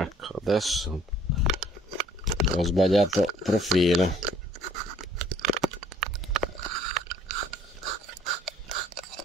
ecco adesso ho sbagliato profilo.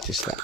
Ci sta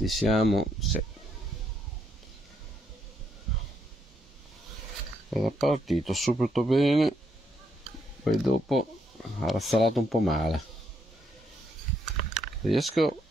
Ci siamo? Sì. Era partito subito bene, poi dopo ha rassalato un po' male. Riesco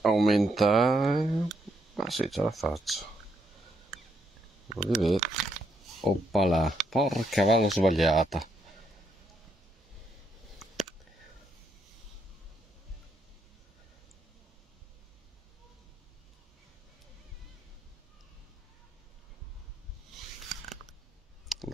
a aumentare? Ma sì, ce la faccio. Vedete? Oppala, porca valla sbagliata.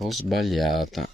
L'ho sbagliata.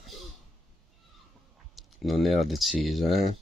Non era deciso, eh?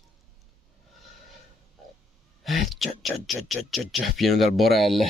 Eh, già, già, già, già, già, già, pieno di alborelle.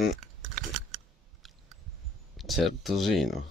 Mm. Certosino.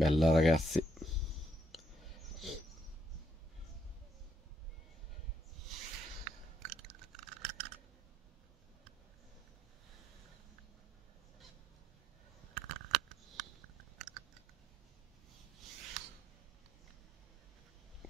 Bella ragazzi.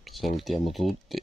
Salutiamo tutti.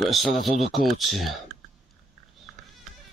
Questo è dato due coach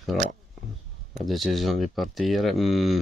però ho deciso di partire mm.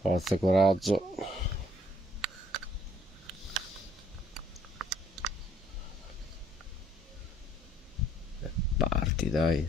forza coraggio identidade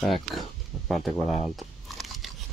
Ecco, parte quell'altro.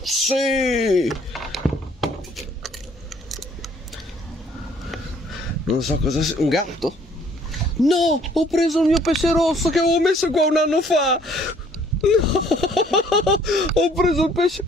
Sì! Non so cosa sia. Un gatto? No! Ho preso il mio pesce rosso che avevo messo qua un anno fa! No! Ho preso il pesce.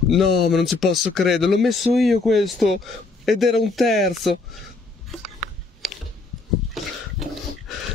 No, ma non ci posso credere, l'ho messo io questo! Ed era un terzo!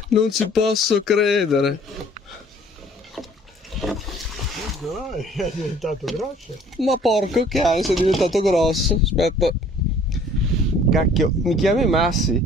Non ci posso credere. No, è diventato grosso. Ma porco cane, sei diventato grosso. Aspetta. Cacchio, mi chiami Massi?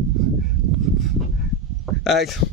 Ecco.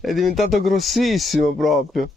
È diventato grossissimo proprio.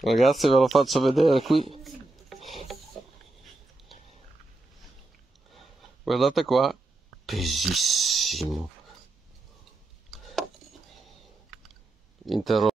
Ragazzi ve lo faccio vedere qui. Guardate qua. Pesissimo. interrogó